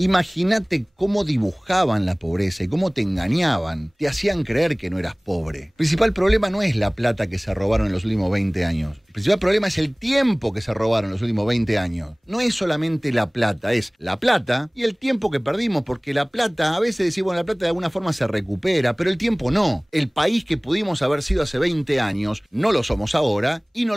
Imagínate cómo dibujaban la pobreza y cómo te engañaban. Te hacían creer que no eras pobre. El principal problema no es la plata que se robaron en los últimos 20 años. El principal problema es el tiempo que se robaron los últimos 20 años. No es solamente la plata, es la plata y el tiempo que perdimos, porque la plata, a veces decimos, la plata de alguna forma se recupera, pero el tiempo no. El país que pudimos haber sido hace 20 años, no lo somos ahora y no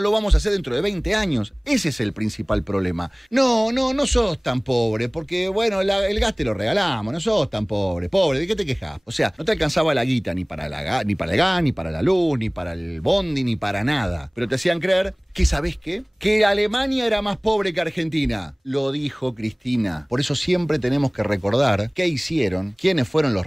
lo vamos a hacer dentro de 20 años. Ese es el principal problema. No, no, no sos tan pobre, porque bueno, el gas te lo regalamos, no sos tan pobre. Pobre, ¿de qué te quejas? O sea, no te alcanzaba la guita ni para, la, ni para el gas, ni para la luz, ni para el bondi, ni para nada. Pero te hacían creer que, ¿sabés qué? Que Alemania era más pobre que Argentina. Lo dijo Cristina. Por eso siempre tenemos que recordar qué hicieron, quiénes fueron los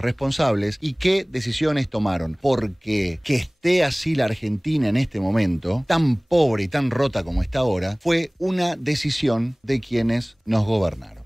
responsables y qué decisiones tomaron. Porque que esté así la Argentina en este momento, tan pobre y tan rota como está ahora, fue una decisión de quienes nos gobernaron.